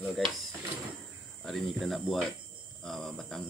Hello guys. Hari ni kita nak buat uh, batang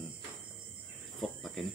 fork pakai ni.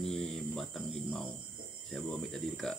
Ini batang limau Saya baru ambil tadi dekat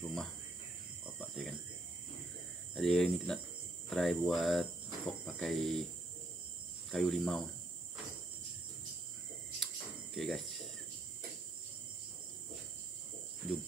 rumah bapak saya kan. Jadi hari ni kita nak try buat fork pakai kayu limau. Okay guys. Jom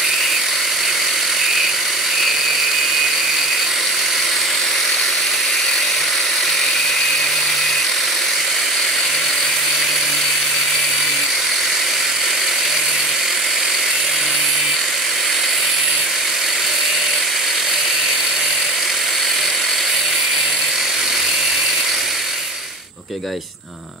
Okay guys, uh,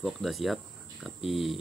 fork dah siap tapi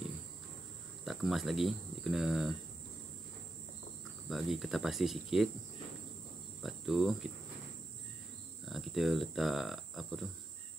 tak kemas lagi. Dia kena bagi ketas pasir sikit. Lepas tu kita, uh, kita letak apa tu?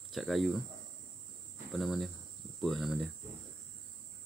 Cat kayu. Apa nama dia? Lupa nama dia.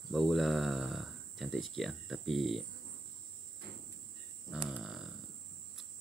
Barulah cantik sikit lah. Tapi uh,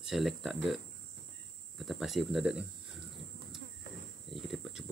select tak ada. Ketas pasir pun tak ada ni.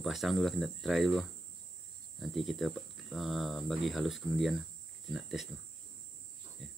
Jadi kita cuba pasang dulu lah, kena try dulu lah. Nanti kita uh, bagi halus kemudian lah. Kita nak test tu. Okay.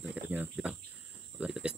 Kita punya kita, kita test.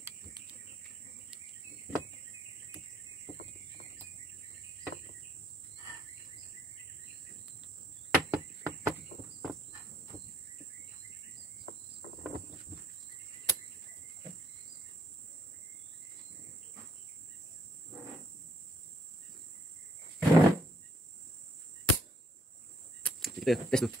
Kita test tu.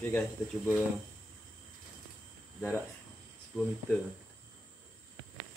Okay guys, kita cuba jarak 10 meter.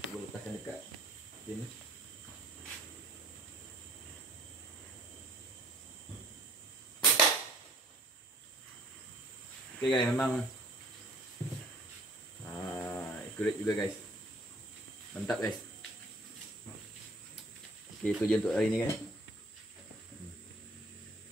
Cuba letakkan dekat sini. Okay guys, memang ah, accurate juga guys. Mantap guys. Okay, itu je untuk hari ni guys.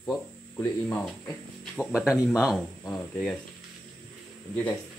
Fork kulit limau. Eh, batang limau. Oh, okay guys. Thank you guys.